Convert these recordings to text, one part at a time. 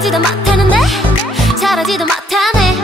잘하지도 못하는데 잘하지도 못하네.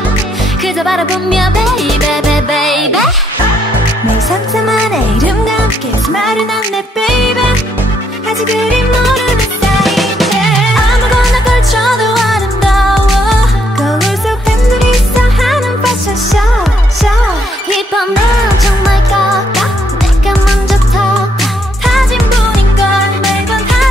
그저 바라보며 b a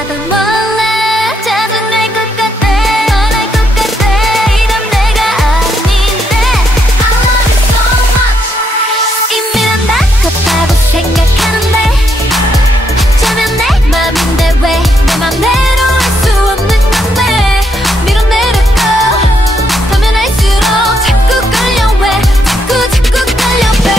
ただ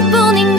possible